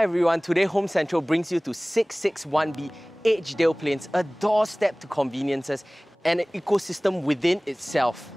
Hi everyone, today Home Central brings you to 661B Edgedale Plains, a doorstep to conveniences and an ecosystem within itself.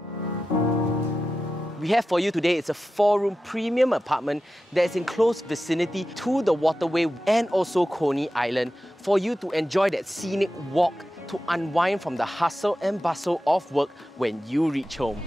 We have for you today, it's a four-room premium apartment that is in close vicinity to the waterway and also Coney Island for you to enjoy that scenic walk to unwind from the hustle and bustle of work when you reach home.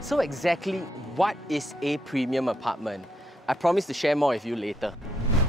So exactly what is a premium apartment? I promise to share more with you later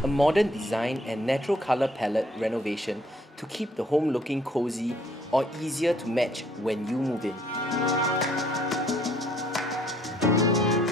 a modern design and natural color palette renovation to keep the home looking cozy or easier to match when you move in.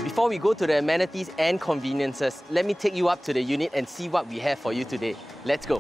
Before we go to the amenities and conveniences, let me take you up to the unit and see what we have for you today. Let's go.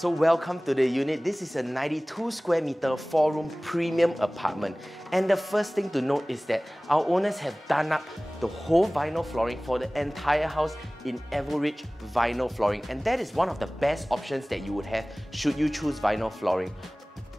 So welcome to the unit. This is a 92 square meter, four room premium apartment. And the first thing to note is that our owners have done up the whole vinyl flooring for the entire house in Evorich vinyl flooring. And that is one of the best options that you would have should you choose vinyl flooring.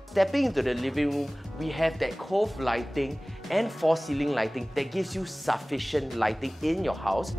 Stepping into the living room, we have that cove lighting and false ceiling lighting that gives you sufficient lighting in your house.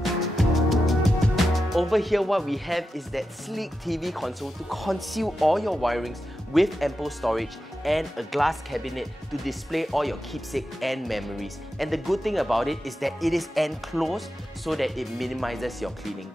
Over here what we have is that sleek TV console to conceal all your wirings with ample storage and a glass cabinet to display all your keepsake and memories. And the good thing about it is that it is enclosed so that it minimizes your cleaning.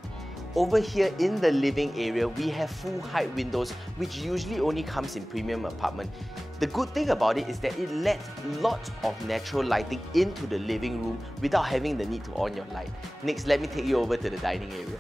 Over here in the living area, we have full height windows, which usually only comes in premium apartment. The good thing about it is that it lets lots of natural lighting into the living room without having the need to on your light. Next, let me take you over to the dining area.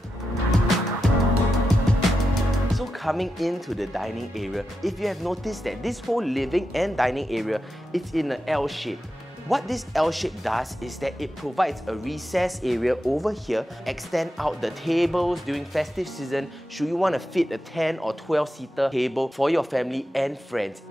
So coming into the dining area, if you have noticed that this whole living and dining area is in an L shape, what this L shape does is that it provides a recess area over here, extend out the tables during festive season should you want to fit a 10 or 12 seater table for your family and friends.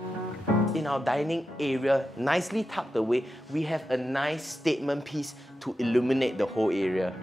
In our dining area, nicely tucked away, we have a nice statement piece to illuminate the whole area.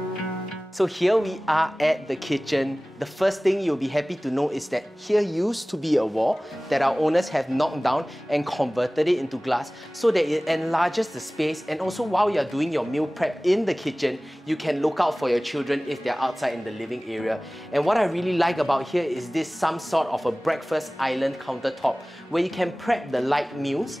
So here we are at the kitchen. The first thing you'll be happy to know is that here used to be a wall that our owners have knocked down and converted it into glass so that it enlarges the space and also while you're doing your meal prep in the kitchen, you can look out for your children if they're outside in the living area. And what I really like about here is this some sort of a breakfast island countertop where you can prep the light meals.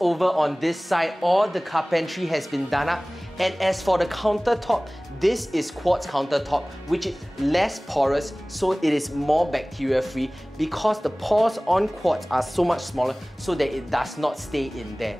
Over on this side, all the carpentry has been done up and as for the countertop, this is quartz countertop, which is less porous, so it is more bacteria free because the pores on quartz are so much smaller so that it does not stay in there.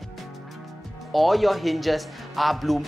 All your hinges are Blum.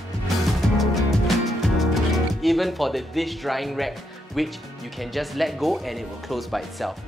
Even for the dish drying rack, which you can just let go and it will close by itself.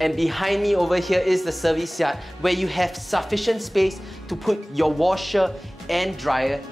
And behind me over here is the service yard where you have sufficient space to put your washer and dryer.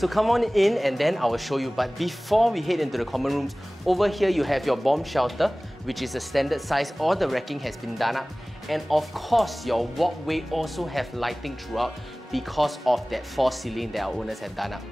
So come on in and then I will show you. But before we head into the common rooms, over here you have your bomb shelter, which is a standard size. All the racking has been done up. And of course, your walkway also have lighting throughout because of that false ceiling that our owners have done up.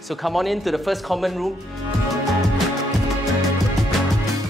So come on into the first common room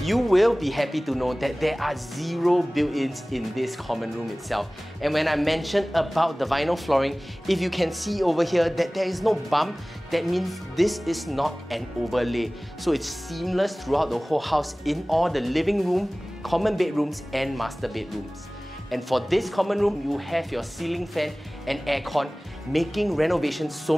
you will be happy to know that there are zero built-ins in this common room itself. And when I mentioned about the vinyl flooring, if you can see over here that there is no bump, that means this is not an overlay. So it's seamless throughout the whole house in all the living room, common bedrooms and master bedrooms. And for this common room, you have your ceiling fan and aircon, making renovation so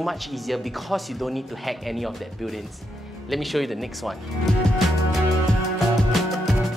much easier because you don't need to hack any of that built-ins. Let me show you the next one.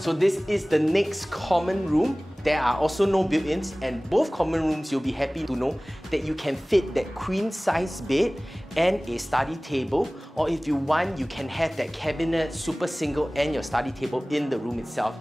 So this is the next common room. There are also no built-ins and both common rooms you'll be happy to know that you can fit that queen size bed and a study table or if you want you can have that cabinet, super single and your study table in the room itself.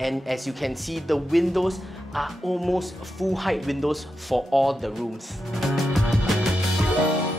And as you can see the windows are almost full height windows for all the rooms.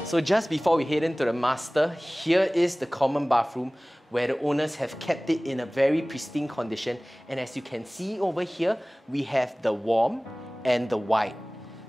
So just before we head into the master, here is the common bathroom where the owners have kept it in a very pristine condition. And as you can see over here, we have the warm and the white.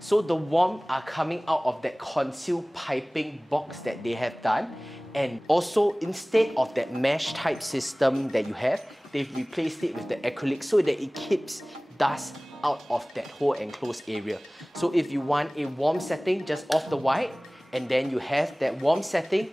So the warm are coming out of that concealed piping box that they have done. And also instead of that mesh type system that you have, they've replaced it with the acrylic so that it keeps dust out of that whole enclosed area. So if you want a warm setting just off the white, and then you have that warm setting.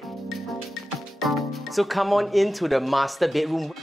So come on into the master bedroom.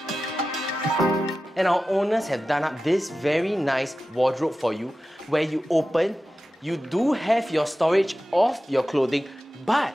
And our owners have done up this very nice wardrobe for you where you open, you do have your storage of your clothing, but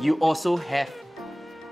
you also have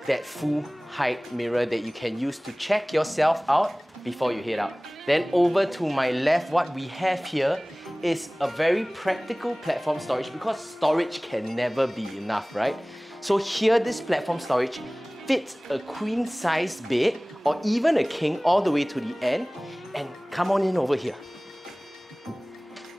that full height mirror that you can use to check yourself out before you head out. Then over to my left, what we have here is a very practical platform storage because storage can never be enough, right? So here, this platform storage fits a queen size bed or even a king all the way to the end. And come on in over here.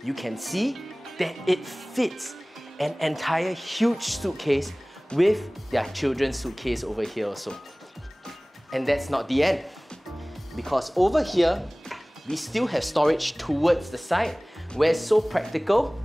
You can see that it fits an entire huge suitcase with their children's suitcase over here also. And that's not the end. Because over here, we still have storage towards the side where it's so practical.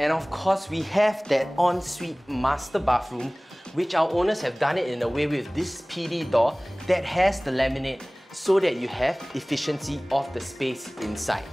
And of course, we have that ensuite master bathroom which our owners have done it in a way with this PD door that has the laminate so that you have efficiency of the space inside.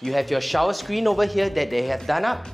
You have your shower screen over here that they have done up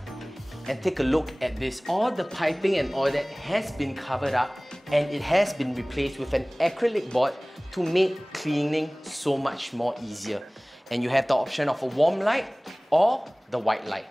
and take a look at this. All the piping and all that has been covered up and it has been replaced with an acrylic board to make cleaning so much more easier. And you have the option of a warm light or the white light.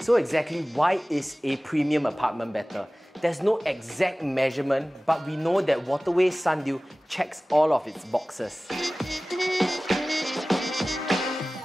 So exactly why is a premium apartment better? There's no exact measurement, but we know that Waterway Sundew checks all of its boxes.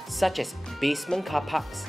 Such as basement car parks,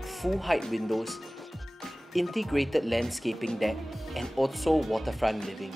full height windows, integrated landscaping deck, and also waterfront living.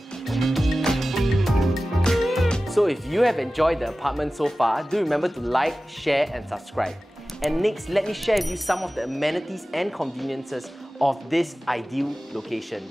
So if you have enjoyed the apartment so far, do remember to like, share and subscribe. And next, let me share with you some of the amenities and conveniences of this ideal location.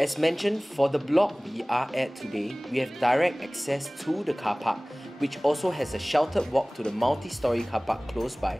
As mentioned, for the block we are at today, we have direct access to the car park, which also has a sheltered walk to the multi-storey car park close by.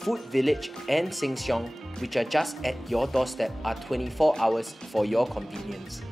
Food Village and Sheng Siong, which are just at your doorstep, are 24 hours for your convenience.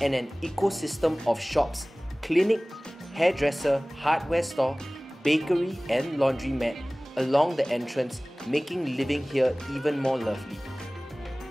And an ecosystem of shops, clinic, hairdresser, hardware store, bakery and laundromat along the entrance, making living here even more lovely.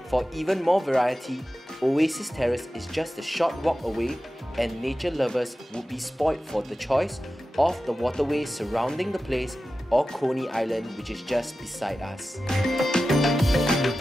For even more variety, Oasis Terrace is just a short walk away and nature lovers would be spoiled for the choice of the waterway surrounding the place or Coney Island which is just beside us.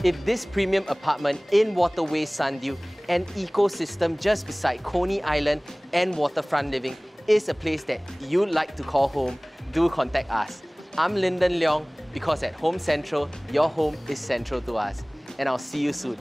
If this premium apartment in Waterway Sundew an ecosystem just beside Coney Island and waterfront living is a place that you'd like to call home, do contact us. I'm Lyndon Leong because at Home Central, your home is central to us. And I'll see you soon.